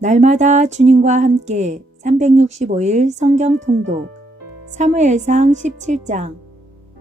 날마다 주님과 함께 365일 성경 통독 사무엘상 17장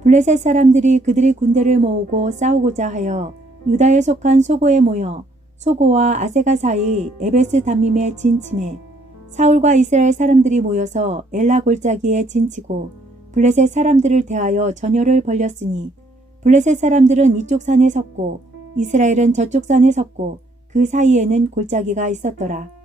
블레셋 사람들이 그들의 군대를 모으고 싸우고자 하여 유다에 속한 소고에 모여 소고와 아세가 사이 에베스 담밈에 진침해 사울과 이스라엘 사람들이 모여서 엘라 골짜기에 진치고 블레셋 사람들을 대하여 전열을 벌렸으니 블레셋 사람들은 이쪽 산에 섰고 이스라엘은 저쪽 산에 섰고 그 사이에는 골짜기가 있었더라.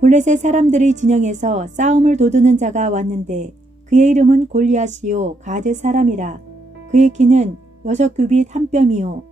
블레셋 사람들의 진영에서 싸움을 도두는 자가 왔는데 그의 이름은 골리앗이요 가드 사람이라. 그의 키는 여섯 규빗 한 뼘이요.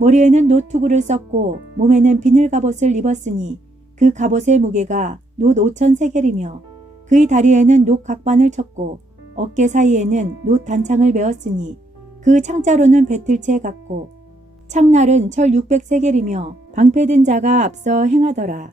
머리에는 노투구를 썼고 몸에는 비늘 갑옷을 입었으니 그 갑옷의 무게가 노 오천 세겔이며 그의 다리에는 녹 각반을 쳤고 어깨 사이에는 노 단창을 메었으니 그 창자로는 배틀채 같고 창날은 철 600세겔이며 방패든 자가 앞서 행하더라.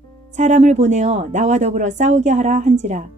사람을 보내어 나와 더불어 싸우게 하라 한지라.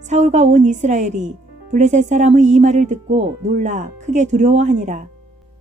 사울과 온 이스라엘이 블레셋 사람의 이 말을 듣고 놀라 크게 두려워하니라.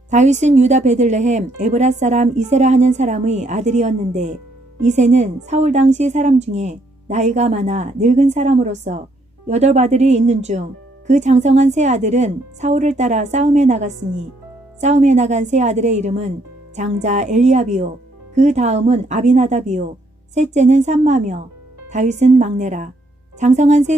다윗은 유다 베들레헴 에브라 사람 이세라 하는 사람의 아들이었는데 이세는 사울 당시 사람 중에 나이가 많아 늙은 사람으로서 여덟 아들이 있는 중 그 장성한 세 아들은 사울을 따라 싸움에 나갔으니 싸움에 나간 세 아들의 이름은 장자 엘리압이요 그 다음은 아비나답이요 셋째는 삼마며 다윗은 막내라. 장성한 세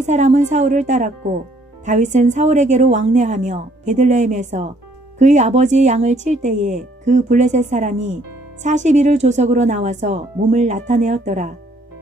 사람은 사울을 따랐고 다윗은 사울에게로 왕래하며 베들레헴에서 그의 아버지의 양을 칠 때에 그 블레셋 사람이 40일을 조석으로 나와서 몸을 나타내었더라.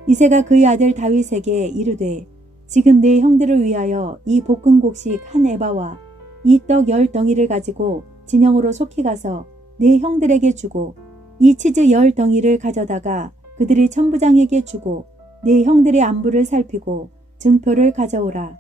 이세가 그의 아들 다윗에게 이르되 지금 내 형들을 위하여 이 볶은 곡식 한 에바와 이 떡 열 덩이를 가지고 진영으로 속히 가서 내 형들에게 주고 이 치즈 열 덩이를 가져다가 그들이 천부장에게 주고 내 형들의 안부를 살피고 증표를 가져오라.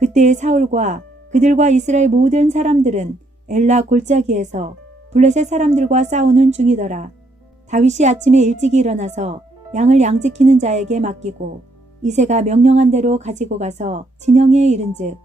그때의 사울과 그들과 이스라엘 모든 사람들은 엘라 골짜기에서 블레셋 사람들과 싸우는 중이더라. 다윗이 아침에 일찍 일어나서 양을 양지키는 자에게 맡기고 이세가 명령한 대로 가지고 가서 진영에 이른즉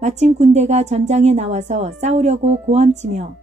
마침 군대가 전장에 나와서 싸우려고 고함치며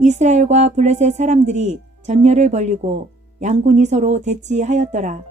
이스라엘과 블레셋 사람들이 전열을 벌리고 양군이 서로 대치하였더라.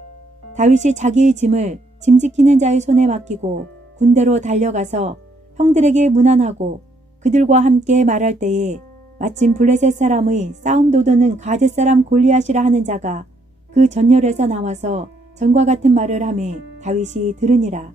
다윗이 자기의 짐을 짐 지키는 자의 손에 맡기고 군대로 달려가서 형들에게 문안하고 그들과 함께 말할 때에 마침 블레셋 사람의 싸움 도도는 가드 사람 골리앗이라 하는 자가 그 전열에서 나와서 전과 같은 말을 하매 다윗이 들으니라.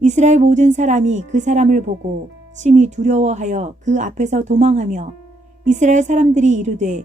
이스라엘 모든 사람이 그 사람을 보고 심히 두려워하여 그 앞에서 도망하며 이스라엘 사람들이 이르되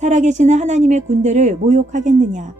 살아계시는 하나님의 군대를 모욕하겠느냐.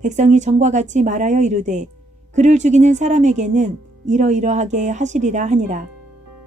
백성이 전과 같이 말하여 이르되 그를 죽이는 사람에게는 이러이러하게 하시리라 하니라.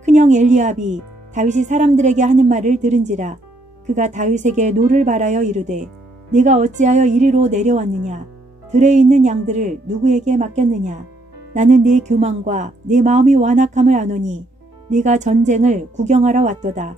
큰형 엘리압이 다윗이 사람들에게 하는 말을 들은지라 그가 다윗에게 노를 바라여 이르되 네가 어찌하여 이리로 내려왔느냐 들에 있는 양들을 누구에게 맡겼느냐 나는 네 교만과 네 마음이 완악함을 아노니 네가 전쟁을 구경하러 왔도다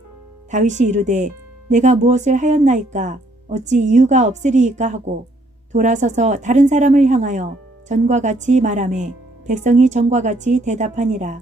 다윗이 이르되 내가 무엇을 하였나이까 어찌 이유가 없으리이까 하고 돌아서서 다른 사람을 향하여 전과 같이 말하매 백성이 전과 같이 대답하니라.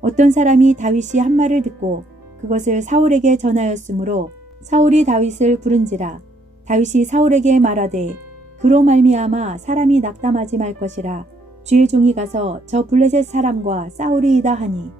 어떤 사람이 다윗이 한 말을 듣고 그것을 사울에게 전하였으므로 사울이 다윗을 부른지라. 다윗이 사울에게 말하되 그로 말미암아 사람이 낙담하지 말 것이라. 주의 종이 가서 저 블레셋 사람과 싸우리이다 하니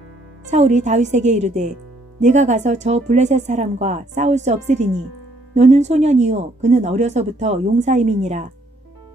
사울이 다윗에게 이르되 내가 가서 저 블레셋 사람과 싸울 수 없으리니 너는 소년이요 그는 어려서부터 용사임이니라.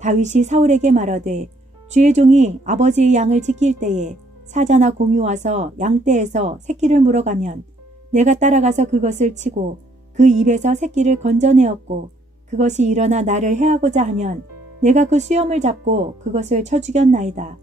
다윗이 사울에게 말하되 주의 종이 아버지의 양을 지킬 때에 사자나 곰이 와서 양떼에서 새끼를 물어가면 내가 따라가서 그것을 치고 그 입에서 새끼를 건져내었고 그것이 일어나 나를 해하고자 하면 내가 그 수염을 잡고 그것을 쳐 죽였나이다.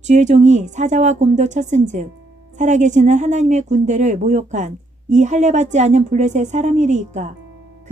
주의 종이 사자와 곰도 쳤은즉 살아계시는 하나님의 군대를 모욕한 이 할례받지 않은 블레셋 사람이리이까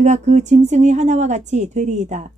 그가 그 짐승의 하나와 같이 되리이다.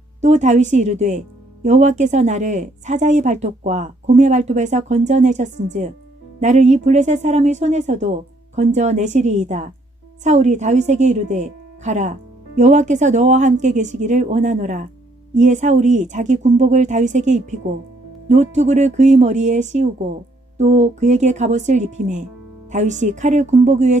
또 다윗이 이르되 여호와께서 나를 사자의 발톱과 곰의 발톱에서 건져내셨은즉 나를 이 블레셋 사람의 손에서도 건져내시리이다. 사울이 다윗에게 이르되 가라 여호와께서 너와 함께 계시기를 원하노라. 이에 사울이 자기 군복을 다윗에게 입히고 노투구를 그의 머리에 씌우고 또 그에게 갑옷을 입히매 다윗이 칼을 군복 위에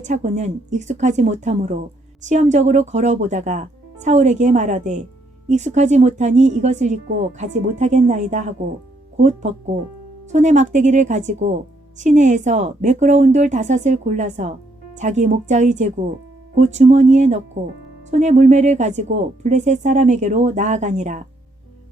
차고는 익숙하지 못하므로 시험적으로 걸어보다가 사울에게 말하되 익숙하지 못하니 이것을 입고 가지 못하겠나이다 하고 곧 벗고 손에 막대기를 가지고 시내에서 매끄러운 돌 다섯을 골라서 자기 목자의 제구 곧 주머니에 넣고 손에 물매를 가지고 블레셋 사람에게로 나아가니라.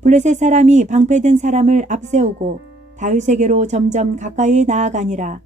블레셋 사람이 방패든 사람을 앞세우고 다윗에게로 점점 가까이 나아가니라.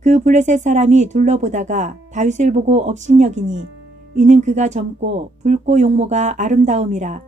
그 블레셋 사람이 둘러보다가 다윗을 보고 업신여기니 이는 그가 젊고 붉고 용모가 아름다움이라.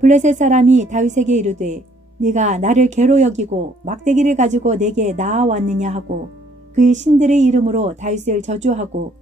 블레셋 사람이 다윗에게 이르되 네가 나를 개로 여기고 막대기를 가지고 내게 나아왔느냐 하고 그의 신들의 이름으로 다윗을 저주하고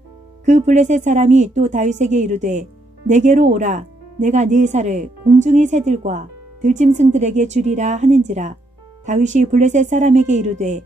그 블레셋 사람이 또 다윗에게 이르되 내게로 오라 내가 네 살을 공중의 새들과 들짐승들에게 주리라 하는지라 다윗이 블레셋 사람에게 이르되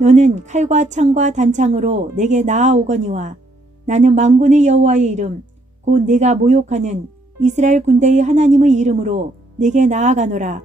너는 칼과 창과 단창으로 내게 나아오거니와 나는 망군의 여호와의 이름 곧 내가 모욕하는 이스라엘 군대의 하나님의 이름으로 내게 나아가노라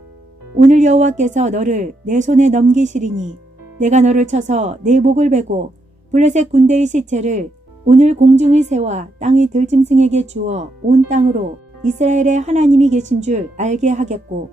오늘 여호와께서 너를 내 손에 넘기시리니 내가 너를 쳐서 내 목을 베고 블레셋 군대의 시체를 오늘 공중의 새와 땅의 들짐승에게 주어 온 땅으로 이스라엘의 하나님이 계신 줄 알게 하겠고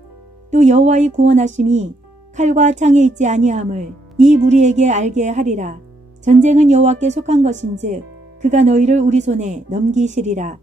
또 여호와의 구원하심이 칼과 창에 있지 아니함을 이 무리에게 알게 하리라. 전쟁은 여호와께 속한 것인즉 그가 너희를 우리 손에 넘기시리라.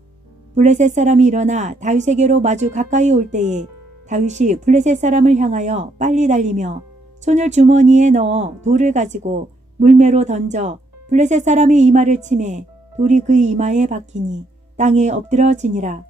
블레셋 사람이 일어나 다윗에게로 마주 가까이 올 때에 다윗이 블레셋 사람을 향하여 빨리 달리며 손을 주머니에 넣어 돌을 가지고 물매로 던져 블레셋 사람의 이마를 치매 돌이 그의 이마에 박히니 땅에 엎드러지니라.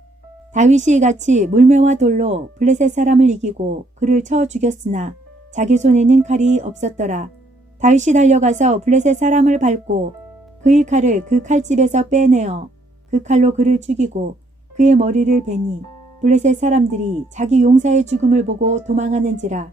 다윗이 같이 물매와 돌로 블레셋 사람을 이기고 그를 쳐 죽였으나 자기 손에는 칼이 없었더라. 다윗이 달려가서 블레셋 사람을 밟고 그의 칼을 그 칼집에서 빼내어 그 칼로 그를 죽이고 그의 머리를 베니 블레셋 사람들이 자기 용사의 죽음을 보고 도망하는지라.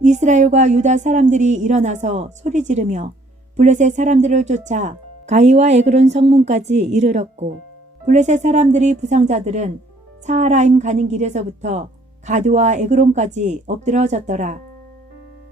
이스라엘과 유다 사람들이 일어나서 소리 지르며 블레셋 사람들을 쫓아 가이와 에그론 성문까지 이르렀고 블레셋 사람들의 부상자들은 사하라임 가는 길에서부터 가드와 에그론까지 엎드러졌더라.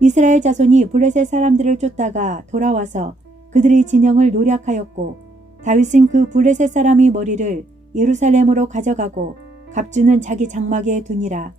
이스라엘 자손이 블레셋 사람들을 쫓다가 돌아와서 그들의 진영을 노략하였고 다윗은 그 블레셋 사람의 머리를 예루살렘으로 가져가고 갑주는 자기 장막에 두니라.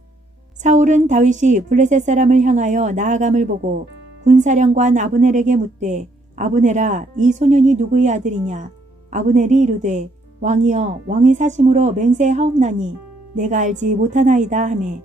사울은 다윗이 블레셋 사람을 향하여 나아감을 보고 군사령관 아브넬에게 묻되 아브넬아 이 소년이 누구의 아들이냐 아브넬이 이르되 왕이여 왕의 사심으로 맹세하옵나니 내가 알지 못하나이다 하매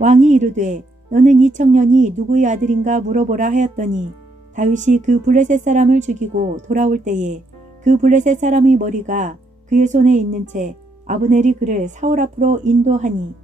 왕이 이르되 너는 이 청년이 누구의 아들인가 물어보라 하였더니 다윗이 그 블레셋 사람을 죽이고 돌아올 때에 그 블레셋 사람의 머리가 그의 손에 있는 채 아브넬이 그를 사울 앞으로 인도하니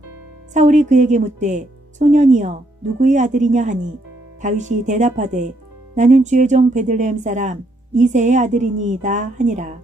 사울이 그에게 묻되 소년이여 누구의 아들이냐 하니 다윗이 대답하되 나는 주의 종 베들레헴 사람 이세의 아들이니이다 하니라.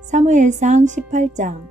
사무엘상 18장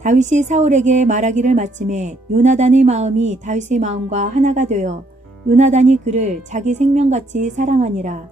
다윗이 사울에게 말하기를 마침에 요나단의 마음이 다윗의 마음과 하나가 되어 요나단이 그를 자기 생명같이 사랑하니라.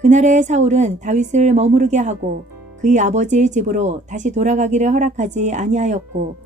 그날의 사울은 다윗을 머무르게 하고 그의 아버지의 집으로 다시 돌아가기를 허락하지 아니하였고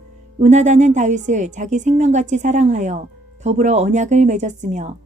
요나단은 다윗을 자기 생명같이 사랑하여 더불어 언약을 맺었으며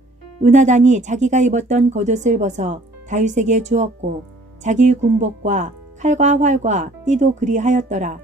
요나단이 자기가 입었던 겉옷을 벗어 다윗에게 주었고 자기의 군복과 칼과 활과 띠도 그리하였더라.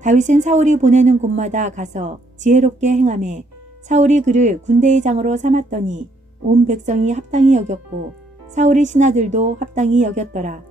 다윗은 사울이 보내는 곳마다 가서 지혜롭게 행함에 사울이 그를 군대의 장으로 삼았더니 온 백성이 합당히 여겼고 사울의 신하들도 합당히 여겼더라.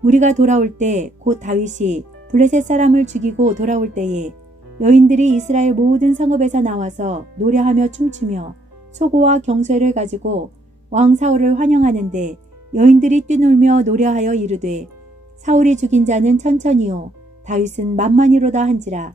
무리가 돌아올 때 곧 다윗이 블레셋 사람을 죽이고 돌아올 때에 여인들이 이스라엘 모든 성읍에서 나와서 노래하며 춤추며 소고와 경쇠를 가지고 왕 사울을 환영하는데 여인들이 뛰놀며 노래하여 이르되 사울이 죽인 자는 천천히요 다윗은 만만이로다 한지라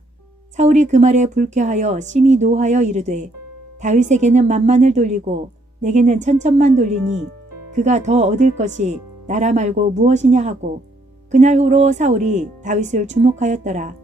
사울이 그 말에 불쾌하여 심히 노하여 이르되 다윗에게는 만만을 돌리고 내게는 천천만 돌리니 그가 더 얻을 것이 나라 말고 무엇이냐 하고 그날 후로 사울이 다윗을 주목하였더라.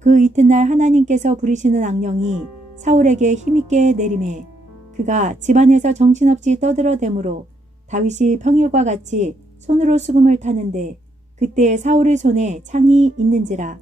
그 이튿날 하나님께서 부리시는 악령이 사울에게 힘있게 내림에 그가 집안에서 정신없이 떠들어대므로 다윗이 평일과 같이 손으로 수금을 타는데 그때 사울의 손에 창이 있는지라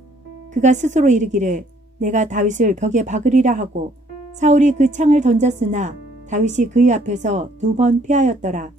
그가 스스로 이르기를 내가 다윗을 벽에 박으리라 하고 사울이 그 창을 던졌으나 다윗이 그의 앞에서 두 번 피하였더라.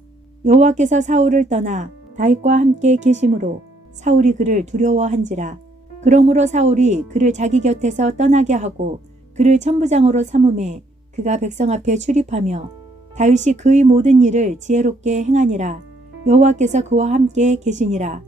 여호와께서 사울을 떠나 다윗과 함께 계심으로 사울이 그를 두려워한지라. 그러므로 사울이 그를 자기 곁에서 떠나게 하고 그를 천부장으로 삼음에 그가 백성 앞에 출입하며 다윗이 그의 모든 일을 지혜롭게 행하니라. 여호와께서 그와 함께 계시니라.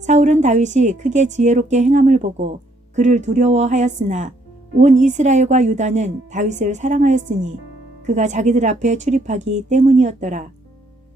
사울은 다윗이 크게 지혜롭게 행함을 보고 그를 두려워하였으나 온 이스라엘과 유다는 다윗을 사랑하였으니 그가 자기들 앞에 출입하기 때문이었더라.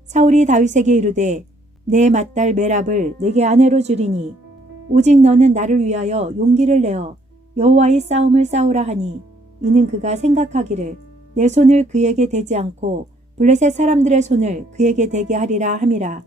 사울이 다윗에게 이르되 내 맏딸 메랍을 내게 아내로 주리니 오직 너는 나를 위하여 용기를 내어 여호와의 싸움을 싸우라 하니 이는 그가 생각하기를 내 손을 그에게 대지 않고 블레셋 사람들의 손을 그에게 대게 하리라 함이라.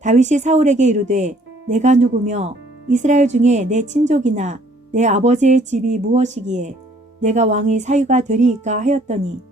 다윗이 사울에게 이르되 내가 누구며 이스라엘 중에 내 친족이나 내 아버지의 집이 무엇이기에 내가 왕의 사유가 되리이까 하였더니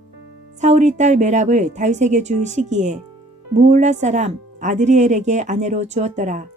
사울이 딸 메랍을 다윗에게 줄 시기에 무올라 사람 아드리엘에게 아내로 주었더라.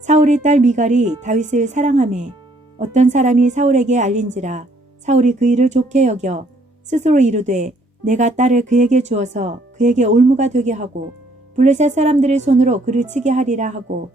사울이 딸 미갈이 다윗을 사랑하매 어떤 사람이 사울에게 알린지라 사울이 그 일을 좋게 여겨 스스로 이르되 내가 딸을 그에게 주어서 그에게 올무가 되게 하고 블레셋 사람들의 손으로 그를 치게 하리라 하고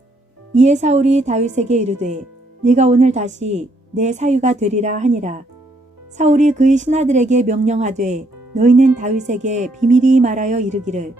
이에 사울이 다윗에게 이르되 네가 오늘 다시 내 사유가 되리라 하니라 사울이 그의 신하들에게 명령하되 너희는 다윗에게 비밀이 말하여 이르기를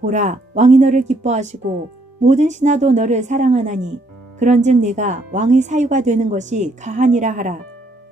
보라 왕이 너를 기뻐하시고 모든 신하도 너를 사랑하나니 그런즉 내가 왕의 사유가 되는 것이 가하니라 하라.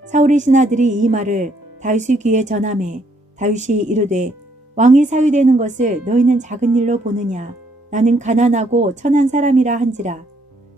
사울의 신하들이 이 말을 다윗의 귀에 전함해 다윗이 이르되 왕이 사유되는 것을 너희는 작은 일로 보느냐? 나는 가난하고 천한 사람이라 한지라.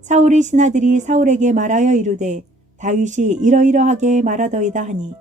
사울의 신하들이 사울에게 말하여 이르되 다윗이 이러이러하게 말하더이다 하니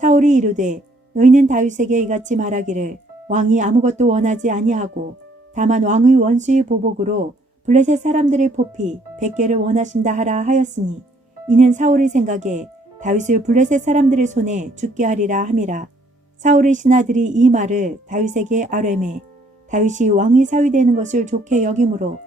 사울이 이르되 너희는 다윗에게 이같이 말하기를 왕이 아무것도 원하지 아니하고 다만 왕의 원수의 보복으로 블레셋 사람들의 포피 백개를 원하신다 하라 하였으니 이는 사울의 생각에 다윗을 블레셋 사람들의 손에 죽게 하리라 함이라. 사울의 신하들이 이 말을 다윗에게 아뢰매 다윗이 왕이 사위되는 것을 좋게 여김으로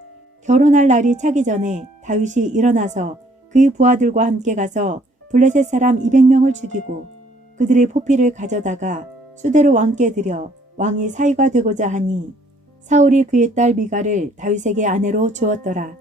결혼할 날이 차기 전에 다윗이 일어나서 그의 부하들과 함께 가서 블레셋 사람 200명을 죽이고 그들의 포피를 가져다가 수대로 왕께 드려 왕이 사위가 되고자 하니 사울이 그의 딸 미갈을 다윗에게 아내로 주었더라.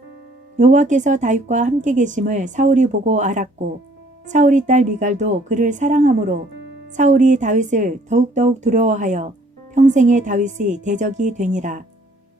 여호와께서 다윗과 함께 계심을 사울이 보고 알았고 사울이 딸 미갈도 그를 사랑하므로 사울이 다윗을 더욱더욱 두려워하여 평생에 다윗의 대적이 되니라.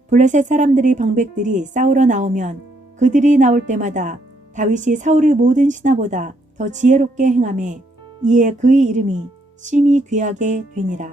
블레셋 사람들이 방백들이 싸우러 나오면 그들이 나올 때마다 다윗이 사울의 모든 신하보다 더 지혜롭게 행함에 이에 그의 이름이 심히 귀하게 되니라.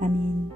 아멘.